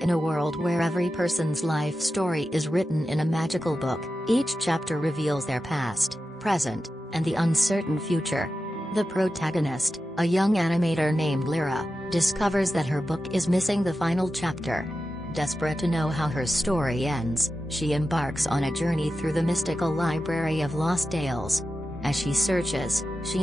In a world where every person's life story is written in a magical book, each chapter reveals their past, present, and the uncertain future. The protagonist, a young animator named Lyra, discovers that her book is missing the final chapter. Desperate to know how her story ends, she embarks on a journey through the mystical library of Lost Dales. As she searches, she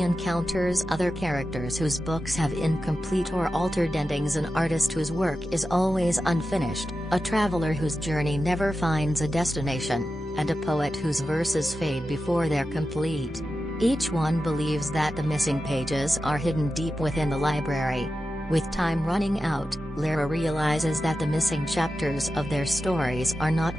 encounters other characters whose books have incomplete or altered endings an artist whose work is always unfinished, a traveler whose journey never finds a destination, and a poet whose verses fade before they're complete. Each one believes that the missing pages are hidden deep within the library. With time running out, Lara realizes that the missing chapters of their stories are not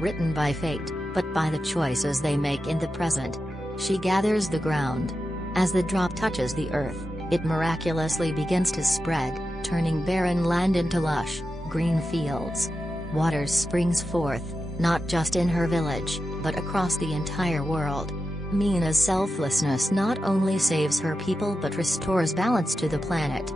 written by fate, but by the choices they make in the present. She gathers the ground. As the drop touches the earth, it miraculously begins to spread, turning barren land into lush, green fields. Water springs forth, not just in her village, but across the entire world. Mina's selflessness not only saves her people but restores balance to the planet.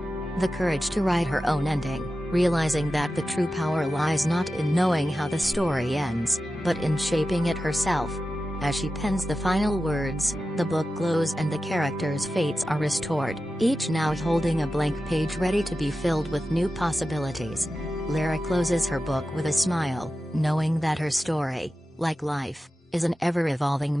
The courage to write her own ending, realizing that the true power lies not in knowing how the story ends, but in shaping it herself. As she pens the final words, the book glows and the characters' fates are restored, each now holding a blank page ready to be filled with new possibilities. Lyra closes her book with a smile, knowing that her story, like life, is an ever-evolving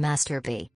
masterpiece.